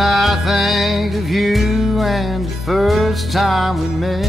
I think of you and the first time we met.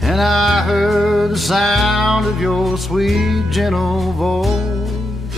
And I heard the sound of your sweet, gentle voice.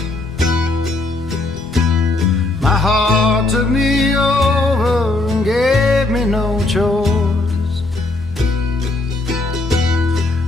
My heart took me over and gave me no choice.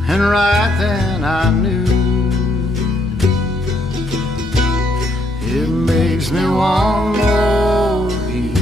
And right then I knew makes me want more you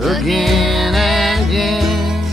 again and again.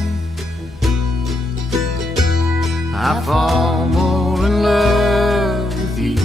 I fall more in love with you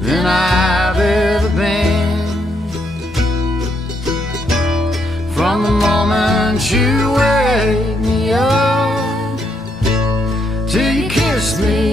than I've ever been. From the moment you wake me up till you kiss me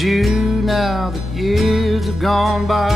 you now that years have gone by,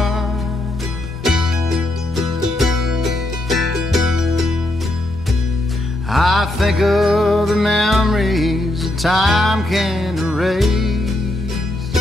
I think of the memories that time can erase,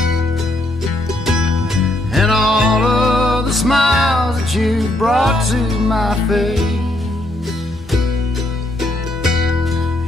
and all of the smiles that you brought to my face.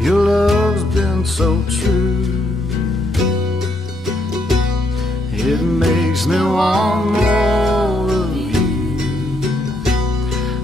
Your love's been so true. It makes me want more of you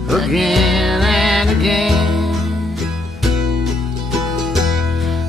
again and again.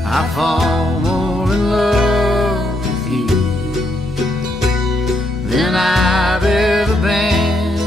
I fall more in love with you than I've ever been.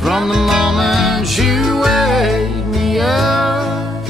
From the moment you wake me up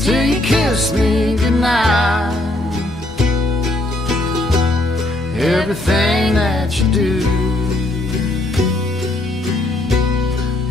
till you kiss me goodnight. Everything that you do,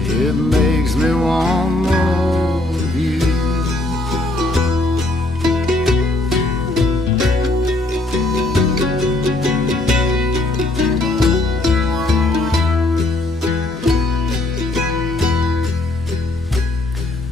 it makes me want more of you.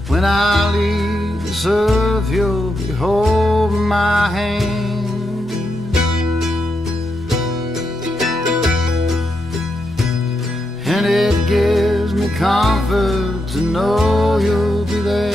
When I leave this earth, you'll be holding my hand. Comfort to know you'll be there.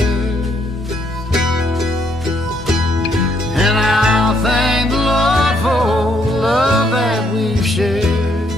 And I'll thank the Lord for the love that we've shared.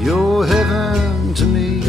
You're heaven to me.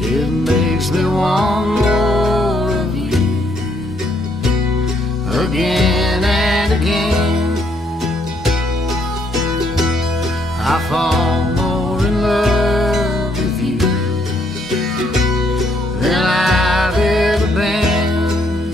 It makes me want more of you again I fall more in love with you than I've ever been.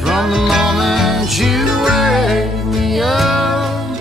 From the moment you wake me up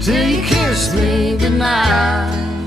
till you kiss me goodnight.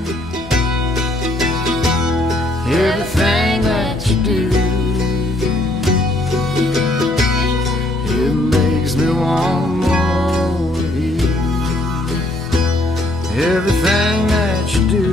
thing that you do.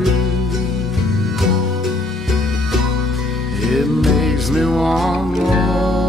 It makes me want more.